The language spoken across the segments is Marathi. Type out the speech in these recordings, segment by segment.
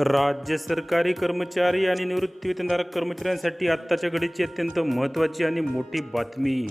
राज्य सरकारी कर्मचारी आणि निवृत्तीवेतनधारक कर्मचाऱ्यांसाठी आत्ताच्या घडीची अत्यंत महत्त्वाची आणि मोठी बातमी.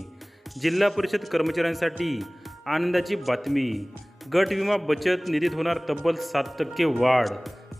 जिल्हा परिषद कर्मचाऱ्यांसाठी आनंदाची बातमी. गट विमा बचत निधीत होणार तब्बल सात टक्के वाढ.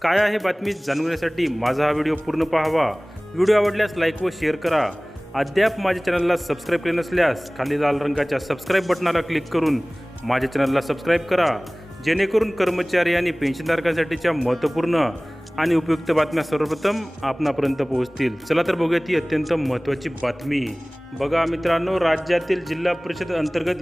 काय आहे बातमी जाणून घेण्यासाठी माझा हा व्हिडिओ पूर्ण पाहावा. व्हिडिओ आवडल्यास लाईक व शेअर करा. अद्याप माझ्या चॅनलला सबस्क्राईब केले नसल्यास खाली लाल रंगाच्या सबस्क्राईब बटनाला क्लिक करून माझ्या चॅनलला सबस्क्राईब करा. जेणेकरून कर्मचारी आणि पेन्शनधारकांसाठीच्या महत्त्वपूर्ण आणि उपयुक्त बातम्या सर्वप्रथम आपणापर्यंत पोहोचतील. चला तर बघूया ती अत्यंत महत्त्वाची बातमी. बघा मित्रांनो राज्यातील जिल्हा परिषद अंतर्गत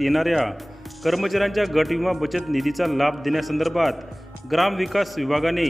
येणाऱ्या कर्मचाऱ्यांच्या गट विमा बचत निधीचा लाभ देण्यासंदर्भात ग्रामविकास विभागाने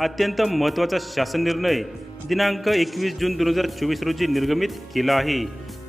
अत्यंत महत्त्वाचा शासन निर्णय दिनांक एकवीस जून दोन हजार चोवीस रोजी निर्गमित केला आहे.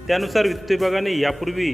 त्यानुसार वित्त विभागाने यापूर्वी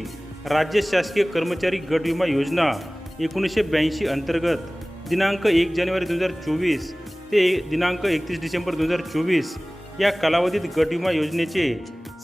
राज्य शासकीय कर्मचारी गट विमा योजना एकोणीसशे ब्याऐंशी अंतर्गत दिनांक एक जानेवारी दोन हजार चोवीस ते दिनांक एकतीस डिसेंबर दोन हजार चोवीस या कालावधीत गट विमा योजनेचे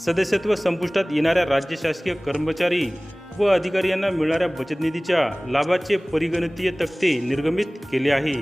सदस्यत्व संपुष्टात येणाऱ्या राज्य शासकीय कर्मचारी व अधिकारी यांना मिळणाऱ्या बचत निधीच्या लाभाचे परिगणतीय तक्ते निर्गमित केले आहे.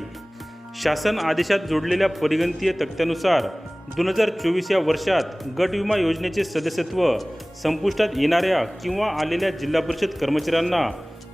शासन आदेशात जोडलेल्या परिगणतीय तक्त्यानुसार दोन हजार चोवीस या वर्षात गट विमा योजनेचे सदस्यत्व संपुष्टात येणाऱ्या किंवा आलेल्या जिल्हा परिषद कर्मचाऱ्यांना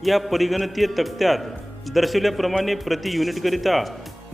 या परिगणतीय तक्त्यात दर्शवल्याप्रमाणे प्रति युनिटकरिता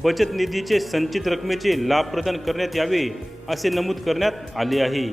बचत निधीचे संचित रकमेचे लाभ प्रदान करण्यात यावे असे नमूद करण्यात आले आहे.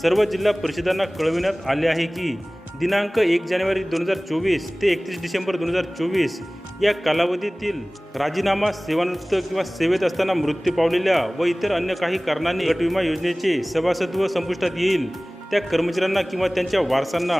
सर्व जिल्हा परिषदांना कळविण्यात आले आहे की दिनांक एक जानेवारी दोन हजार चोवीस ते एकतीस डिसेंबर दोन हजार चोवीस या कालावधीतील राजीनामा सेवानिवृत्त किंवा सेवेत असताना मृत्यू पावलेल्या व इतर अन्य काही कारणांनी गट विमा योजनेचे सभासत्व संपुष्टात येईल. त्या कर्मचाऱ्यांना किंवा त्यांच्या वारसांना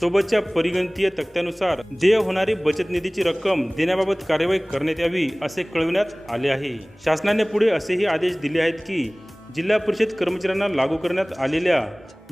सोबतच्या परिगणतीय तक्त्यानुसार देय होणारी बचत निधीची रक्कम देण्याबाबत कार्यवाही करण्यात यावी असे कळविण्यात आले आहे. शासनाने पुढे असेही आदेश दिले आहेत की जिल्हा परिषद कर्मचाऱ्यांना लागू करण्यात आलेल्या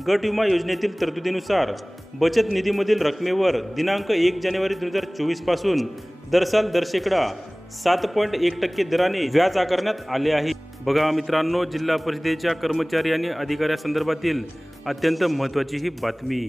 गट विमा योजनेतील तरतुदीनुसार बचत निधीमधील रकमेवर दिनांक एक जानेवारी दोन हजार चोवीसपासून दरसाल दरशेकडा सात पॉईंट एक टक्के दराने व्याज आकारण्यात आले आहे. बघा मित्रांनो जिल्हा परिषदेच्या कर्मचारी आणि अधिकाऱ्यासंदर्भातील अत्यंत महत्त्वाची ही बातमी.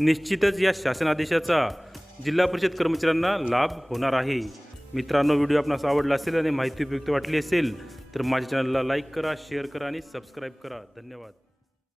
निश्चितच या शासन आदेशाचा जिल्हा परिषद कर्मचाऱ्यांना लाभ होणार आहे. मित्रांनो व्हिडिओ आपणास आवडला असेल आणि माहिती उपयुक्त वाटली असेल तर माझ्या चॅनलला लाईक करा शेअर करा आणि सबस्क्राईब करा. धन्यवाद.